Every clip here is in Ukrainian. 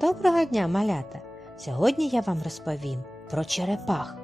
Доброго дня, малята! Сьогодні я вам розповім про черепах.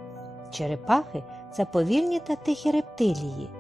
Черепахи це повільні та тихі рептилії.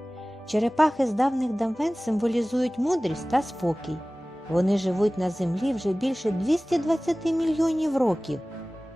Черепахи з давних давен символізують мудрість та спокій. Вони живуть на землі вже більше 220 мільйонів років.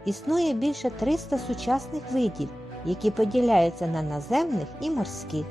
Існує більше 300 сучасних видів, які поділяються на наземних і морських,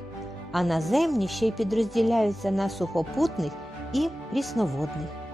а наземні ще й підрозділяються на сухопутних і прісноводних.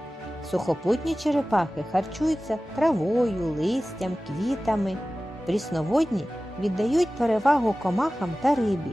Сухопутні черепахи харчуються травою, листям, квітами. Прісноводні віддають перевагу комахам та рибі,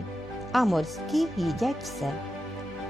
а морські їдять все.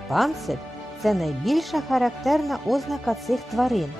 Панцир це найбільша характерна ознака цих тварин.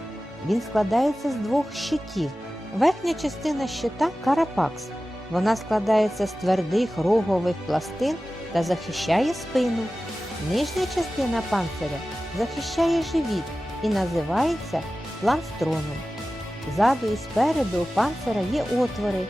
Він складається з двох щитів. Верхня частина щита карапакс. Вона складається з твердих рогових пластин та захищає спину. Нижня частина панциря захищає живіт і називається планстроном. Ззаду і спереду у панцира є отвори,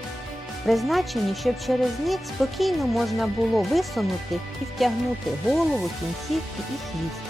призначені, щоб через них спокійно можна було висунути і втягнути голову, кінцівки і хвіст.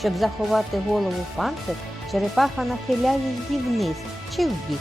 Щоб заховати голову в панцир, черепаха нахиляє її вниз чи вбік.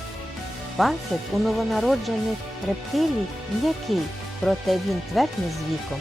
Панцир у новонароджених рептилій м'який, проте він твердне з віком.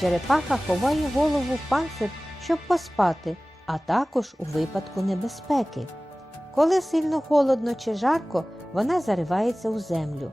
Черепаха ховає голову в панцир, щоб поспати, а також у випадку небезпеки. Коли сильно холодно чи жарко, вона заривається у землю.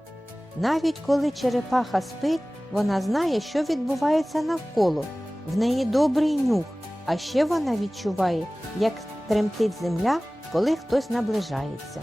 Навіть коли черепаха спить, вона знає, що відбувається навколо. В неї добрий нюх, а ще вона відчуває, як тремтить земля, коли хтось наближається.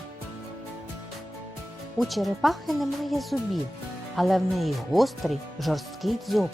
У черепахи немає зубів, але в неї гострий жорсткий дзьоб.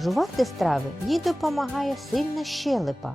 Жувати страви їй допомагає сильна щелепа.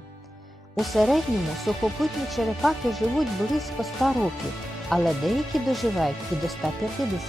У середньому сухопутні черепахи живуть близько 100 років, але деякі доживають і до 150.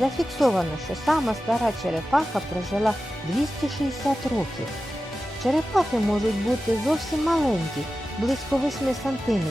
Зафіксовано, що сама стара черепаха прожила 260 років. Черепахи можуть бути зовсім маленькі, близько 8 см,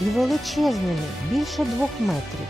і величезними більше 2 метрів.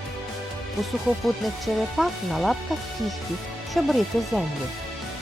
У сухопутних черепах на лапках кісті, щоб рити землю.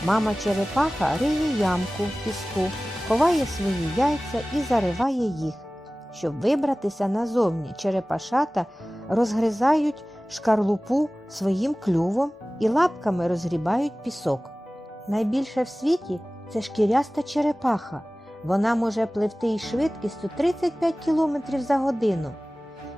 Мама черепаха риє ямку піску, ховає свої яйця і зариває їх. Щоб вибратися назовні, черепашата розгризають шкарлупу своїм клювом і лапками розгрібають пісок. Найбільше в світі це шкіряста черепаха. Вона може пливти із швидкістю 35 км за годину.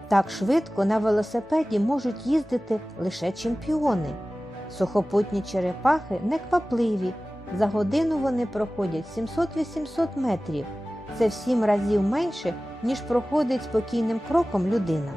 Так швидко на велосипеді можуть їздити лише чемпіони. Сухопутні черепахи неквапливі. За годину вони проходять 700-800 метрів. Це в сім разів менше, ніж проходить спокійним кроком людина.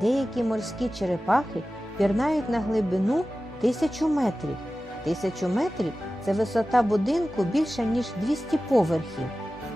Деякі морські черепахи пірнають на глибину тисячу метрів. Тисячу метрів це висота будинку більше, ніж 200 поверхів.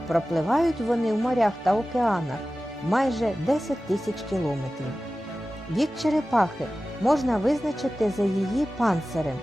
Пропливають вони в морях та океанах майже 10 тисяч кілометрів. Вік черепахи можна визначити за її панцирем.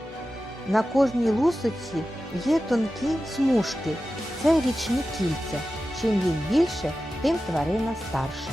На кожній лусочці є тонкі смужки, це річні кільця. Чим їх більше, тим тварина старша.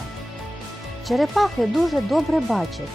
Черепахи дуже добре бачать,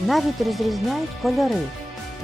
навіть розрізняють кольори.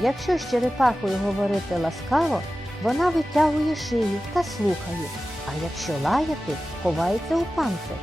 Якщо з черепахою говорити ласкаво, вона витягує шию та слухає, а якщо лаяти, ховається у панцир.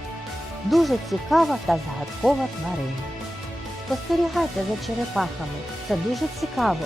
Дуже цікава та загадкова тварина. Спостерігайте за черепахами, це дуже цікаво.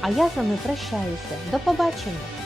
А я з вами прощаюся. До побачення!